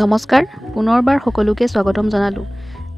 নমস্কাৰ পুনৰবাৰ সকলোকে স্বাগতম জনালোঁ।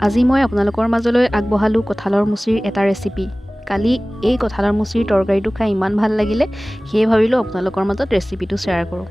আজি মই আপোনালোকৰ মাজলৈ আগবঢ়ালোঁ কঁঠালৰ মুচিৰ এটা ৰেচিপি কালি এই কঁঠালৰ মুচিৰ তৰকাৰীটো খাই ইমান ভাল লাগিলে সেয়ে ভাবিলোঁ আপোনালোকৰ মাজত ৰেচিপিটো শ্বেয়াৰ কৰোঁ।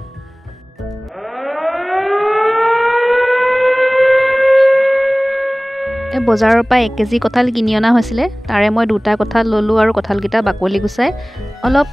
এই বজাৰৰ পৰা এক কেজি কঁঠাল কিনি অনা হৈছিলে। তাৰে মই দুটা কঁঠাল ল'লোঁ আৰু কঁঠালকেইটা বাকলি গুচাই অলপ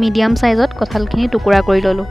মিডিয়াম চাইজত কঁঠালখিনি টুকুৰা কৰি ল'লোঁ।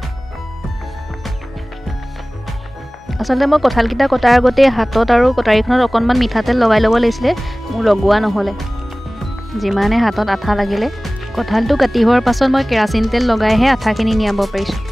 আচলতে মই কঁঠালকেইটা কটাৰ আগতে হাতত আৰু কটাৰীখনত অকণমান মিঠাতেল লগাই ল'ব লাগিছিলে মোৰ লগোৱা নহ'লে। যিমানে হাতত আঠা লাগিলে কঁঠালটো কাটি হোৱাৰ পাছত মই কেৰাচিন তেল লগাইহে আঠাখিনি নিয়াব পাৰিছোঁ।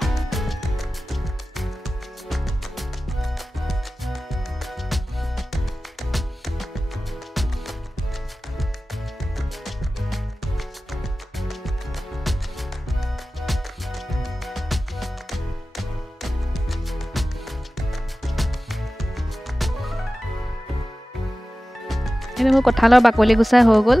এতিয়া মোৰ কঁঠালৰ বাকলি গুচাই হৈ গ'ল।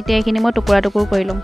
এতিয়া এইখিনি মই টুকুৰা টুকুৰ কৰি ল'ম।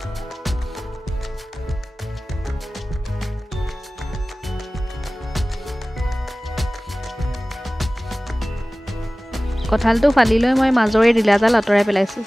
কঁঠালটো ফালি লৈ মই মাজৰ এই ডিলাডাল আঁতৰাই পেলাইছোঁ।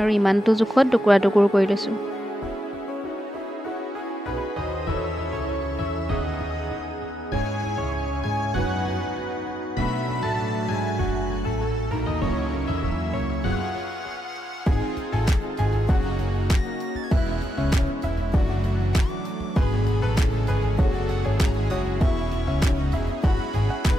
আৰু ইমানটো জোখত টুকুৰা টুকুৰ কৰি লৈছোঁ।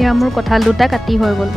এয়া মোৰ কঁঠাল দুটা কাটি হৈ গ'ল।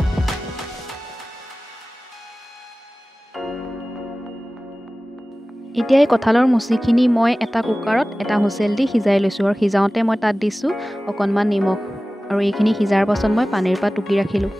এতিয়া এই কঁঠালৰ মুচিখিনি মই এটা কুকাৰত এটা হুচেল দি সিজাই লৈছোঁ আৰু সিজাওঁতে মই তাত দিছোঁ অকণমান নিমখ আৰু এইখিনি সিজাৰ পাছত মই পানীৰ পৰা টুকি ৰাখিলোঁ।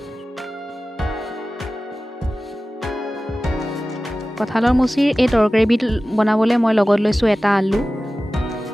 কঁঠালৰ মুচিৰ এই তৰকাৰীবিধ বনাবলৈ মই লগত লৈছোঁ এটা আলু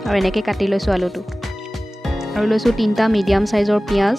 আৰু এনেকৈ কাটি লৈছোঁ আলুটো। আৰু লৈছোঁ তিনিটা মিডিয়াম চাইজৰ পিঁয়াজ।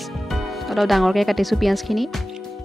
অলপ ডাঙৰকৈ কাটিছোঁ পিঁয়াজখিনি।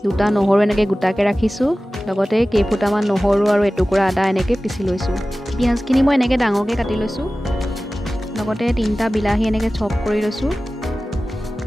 দুটা নহৰু এনেকৈ গোটাকৈ ৰাখিছোঁ। লগতে কেইফুটামান নহৰু আৰু এটুকুৰা আদা এনেকৈ পিচি লৈছোঁ। পিঁয়াজখিনি মই এনেকৈ ডাঙৰকৈ কাটি লৈছোঁ। লগতে তিনিটা বিলাহী এনেকৈ চপ কৰি লৈছোঁ।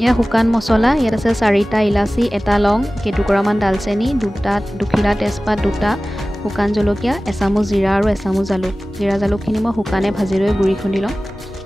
ইয়াত শুকান মছলা ইয়াত আছে চাৰিটা ইলাচি এটা লং কেইটুকুৰামান ডালচেনি দুটা দুখিলা তেজপাত দুটা শুকান জলকীয়া এচামুচ জিৰা আৰু এচামুচ জালুক। জিৰা জালুকখিনি মই শুকানে ভাজি লৈ গুড়ি খুন্দি ল'ম।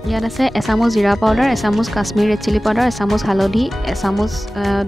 ইয়াত আছে এচামুচ জিৰা পাউডাৰ এচামুচ কাশ্মীৰ ৰেড চিলি পাউডাৰ এচামুচ হালধি এচামুচ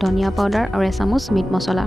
ধনিয়া পাউডাৰ আৰু এচামুচ মিট মছলা।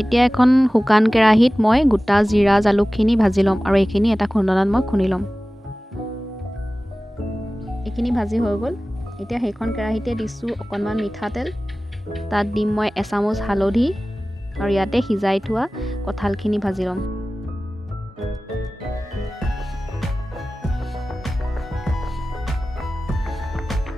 এতিয়া এখন শুকান কেৰাহীত মই গোটা জিৰা জালুকখিনি ভাজি ল'ম আৰু এইখিনি এটা খুন্দনাত মই খুন্দি ল'ম। এইখিনি ভাজি হৈ গ'ল। এতিয়া সেইখন কেৰাহীতে দিছোঁ অকণমান মিঠাতেল তাত দিম মই এচামুচ হালধি আৰু ইয়াতে সিজাই থোৱা কঁঠালখিনি ভাজি ল'ম।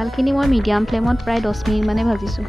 কঁঠালখিনি মই মিডিয়াম ফ্লেমত প্ৰায় দহ মিনিটমানে ভাজিছোঁ।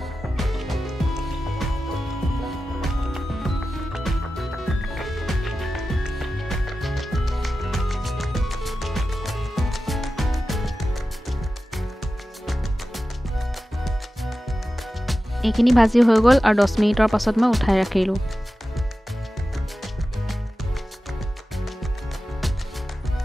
এইখিনি ভাজি হৈ গ'ল আৰু দহ মিনিটৰ পাছত মই উঠাই ৰাখিলোঁ।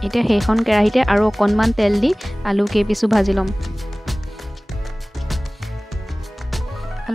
এতিয়া সেইখন কেৰাহীতে আৰু অকণমান তেল দি আলু কেইপিচো ভাজি ল'ম।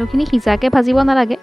আলুখিনি সিজাকৈ ভাজিব নালাগে।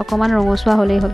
অকণমান ৰঙচুৱা হ'লেই হ'ল।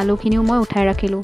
আলুখিনিও মই উঠাই ৰাখিলোঁ।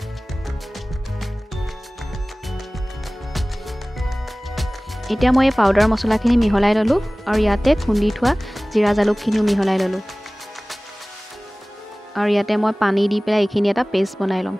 এতিয়া মই এই পাউডাৰ মছলাখিনি মিহলাই ল'লোঁ আৰু ইয়াতে খুন্দি থোৱা জিৰা জালুকখিনিও মিহলাই ল'লোঁ। আৰু ইয়াতে মই পানী দি পেলাই এইখিনি এটা পেষ্ট বনাই ল'ম।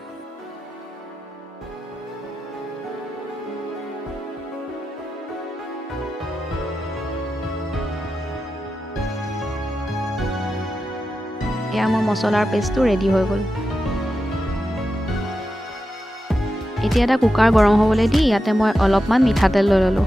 এয়া মোৰ মছলাৰ পেষ্টটো ৰেডি হৈ গ'ল। এতিয়া এটা কুকাৰ গৰম হ'বলৈ দি ইয়াতে মই অলপমান মিঠাতেল লৈ ল'লোঁ।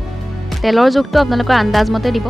তেলৰ জোখটো আপোনালোকৰ আন্দাজমতে দিব।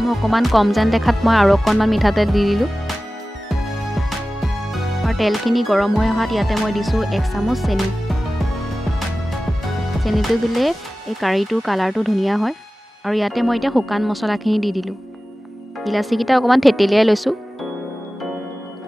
মোৰ অকণমান কম যেন দেখাত মই আৰু অকণমান মিঠাতেল দি দিলোঁ। আৰু তেলখিনি গৰম হৈ অহাত ইয়াতে মই দিছোঁ এক চামুচ চেনি। চেনিটো দিলে এই কাৰীটোৰ কালাৰটো ধুনীয়া হয়। আৰু ইয়াতে মই এতিয়া শুকান মছলাখিনি দি দিলোঁ। ইলাচিকেইটা অকণমান থেতেলিয়াই লৈছোঁ।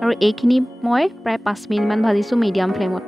আৰু এইখিনি মই প্ৰায় পাঁচ মিনিটমান ভাজিছোঁ মিডিয়াম ফ্লেমত।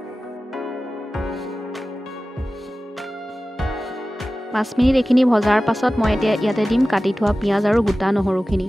পাঁচ মিনিট এইখিনি ভজাৰ পাছত মই এতিয়া ইয়াতে দিম কাটি থোৱা পিঁয়াজ আৰু গোটা নহৰুখিনি।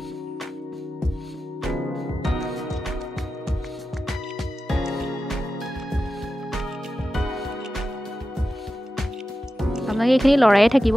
আপোনালোকে এইখিনি লৰায়ে থাকিব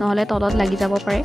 নহ'লে তলত লাগি যাব পাৰে।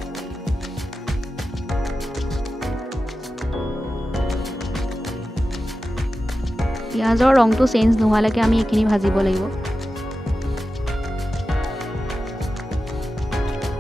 পিঁয়াজৰ ৰংটো চেঞ্জ নোহোৱালৈকে আমি এইখিনি ভাজিব লাগিব।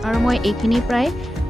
আৰু মই এইখিনি প্ৰায়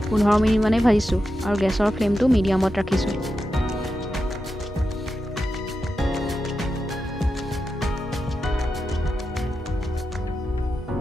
পোন্ধৰ মিনিটমানেই ভাজিছোঁ আৰু গেছৰ ফ্লেমটো মিডিয়ামত ৰাখিছোঁ।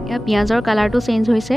এতিয়া পিঁয়াজৰ কালাৰটো চেঞ্জ হৈছে।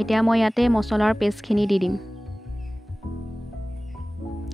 এতিয়া মই ইয়াতে মছলাৰ পেষ্টখিনি দি দিম।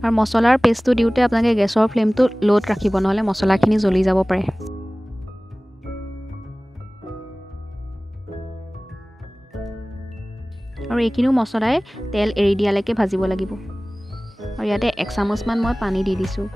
আৰু মছলাৰ পেষ্টটো দিওঁতে আপোনালোকে গেছৰ ফ্লেমটো ল'ত ৰাখিব নহ'লে মছলাখিনি জ্বলি যাব পাৰে। আৰু এইখিনিও মছলাই তেল এৰি দিয়ালৈকে ভাজিব লাগিব। আৰু ইয়াতে এক চামুচমান মই পানী দি দিছোঁ।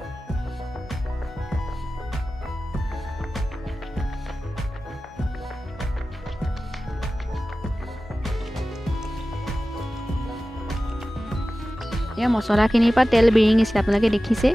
এতিয়া মছলাখিনিৰ পৰা তেল বিৰিঙিছিলে আপোনালোকে দেখিছে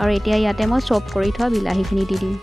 আৰু এতিয়া ইয়াতে মই চপ কৰি থোৱা বিলাহীখিনি দি দিম।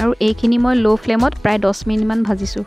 আৰু এইখিনি মই ল' ফ্লেমত প্ৰায় দহ মিনিটমান ভাজিছোঁ।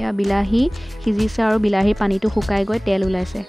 এয়া বিলাহী সিজিছে আৰু বিলাহীৰ পানীটো শুকাই গৈ তেল ওলাইছে।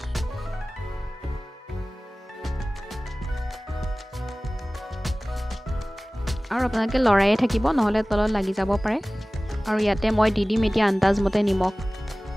আৰু আপোনালোকে লৰায়ে থাকিব নহ'লে তলত লাগি যাব পাৰে। আৰু ইয়াতে মই দি দিম এতিয়া আন্দাজমতে নিমখ।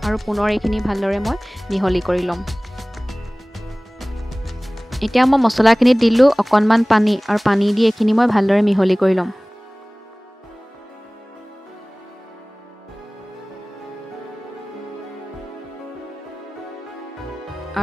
আৰু পুনৰ এইখিনি ভালদৰে মই মিহলি কৰি ল'ম। এতিয়া মই মছলাখিনিত দিলোঁ অকণমান পানী আৰু পানী দি এইখিনি মই ভালদৰে মিহলি কৰি ল'ম।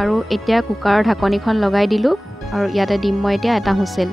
আৰু এতিয়া কুকাৰৰ ঢাকনিখন লগাই দিলোঁ আৰু ইয়াতে দিম মই এতিয়া এটা হুচেল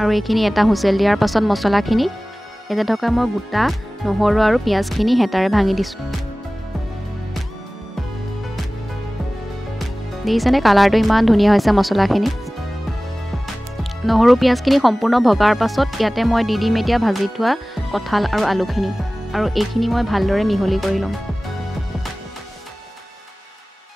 আৰু এইখিনি এটা হুচেল দিয়াৰ পাছত মছলাখিনি ইয়াতে থকা মই গোটা নহৰু আৰু পিঁয়াজখিনি হেতাৰে ভাঙি দিছোঁ। দেখিছেনে কালাৰটো ইমান ধুনীয়া হৈছে মছলাখিনি? নহৰু পিঁয়াজখিনি সম্পূৰ্ণ ভগাৰ পাছত ইয়াতে মই দি দিম এতিয়া ভাজি থোৱা কঁঠাল আৰু আলুখিনি। আৰু এইখিনি মই ভালদৰে মিহলি কৰি ল'ম।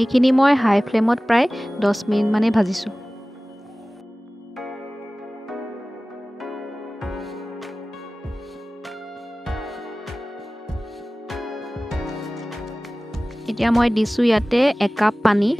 এইখিনি মই হাই ফ্লেমত প্ৰায় দহ মিনিটমানেই ভাজিছোঁ। এতিয়া মই দিছোঁ ইয়াতে একাপ পানী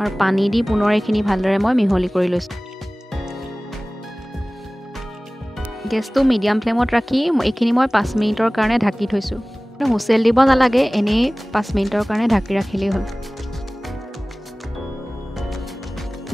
আৰু পানী দি পুনৰ এইখিনি ভালদৰে মই মিহলি কৰি লৈছোঁ। গেছটো মিডিয়াম ফ্লেমত ৰাখি এইখিনি মই পাঁচ মিনিটৰ কাৰণে ঢাকি থৈছোঁ। হুচেল দিব নালাগে এনেই পাঁচ মিনিটৰ কাৰণে ঢাকি ৰাখিলেই হ'ল।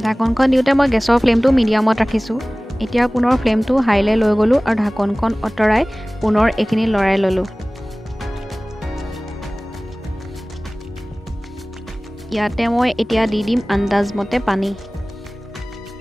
ঢাকনখন দিওঁতে মই গেছৰ ফ্লেমটো মিডিয়ামত ৰাখিছোঁ। এতিয়া পুনৰ ফ্লেমটো হাইলৈ লৈ গ'লোঁ আৰু ঢাকনখন আঁতৰাই পুনৰ এইখিনি লৰাই ল'লোঁ। ইয়াতে মই এতিয়া দি দিম আন্দাজমতে পানী।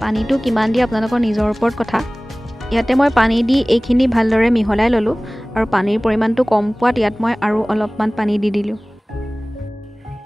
পানীটো কিমান দিয়ে আপোনালোকৰ নিজৰ ওপৰত কথা। ইয়াতে মই পানী দি এইখিনি ভালদৰে মিহলাই ল'লোঁ আৰু পানীৰ পৰিমাণটো কম পোৱাত ইয়াত মই আৰু অলপমান পানী দি দিলোঁ।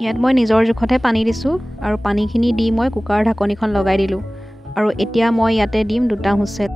ইয়াত মই নিজৰ জোখতহে পানী দিছোঁ আৰু পানীখিনি দি মই কুকাৰৰ ঢাকনিখন লগাই দিলোঁ আৰু এতিয়া মই ইয়াতে দিম দুটা হুচেল।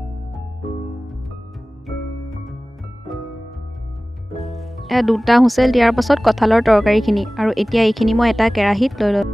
দুটা হুচেল দিয়াৰ পাছত কঁঠালৰ তৰকাৰীখিনি আৰু এতিয়া এইখিনি মই এটা কেৰাহীত লৈ ল'লোঁ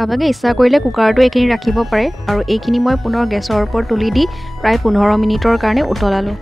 আপোনালোকে ইচ্ছা কৰিলে কুকাৰটো এইখিনি ৰাখিব পাৰে আৰু এইখিনি মই পুনৰ গেছৰ ওপৰত তুলি দি প্ৰায় পোন্ধৰ মিনিটৰ কাৰণে উতলালোঁ।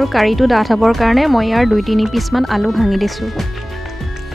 আৰু কাৰীটো ডাঠ হ'বৰ কাৰণে মই ইয়াৰ দুই তিনি পিচমান আলু ভাঙি দিছোঁ।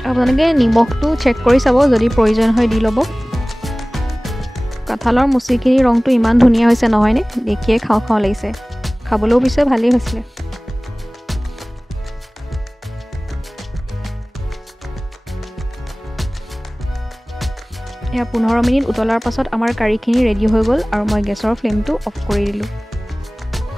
আপোনালোকে নিমখটো চেক কৰি চাব যদি প্ৰয়োজন হয় দি ল'ব। কঁঠালৰ মুচিখিনিৰ ৰংটো ইমান ধুনীয়া হৈছে নহয়নে? দেখিয়ে খাওঁ খাওঁ লাগিছে। খাবলৈও পিছে ভালেই হৈছিলে। এয়া পোন্ধৰ মিনিট উতলাৰ পাছত আমাৰ কাৰীখিনি ৰেডি হৈ গ'ল আৰু মই গেছৰ ফ্লেমটো অফ কৰি দিলোঁ।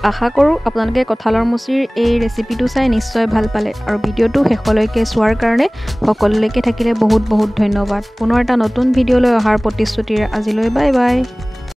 আশা কৰোঁ আপোনালোকে কঁঠালৰ মুচিৰ এই ৰেচিপিটো চাই নিশ্চয় ভাল পালে আৰু ভিডিঅ'টো শেষলৈকে চোৱাৰ কাৰণে সকলোলৈকে থাকিলে বহুত বহুত ধন্যবাদ। পুনৰ এটা নতুন ভিডিঅ'লৈ অহাৰ প্ৰতিশ্ৰুতিৰে আজিলৈ বাই বাই।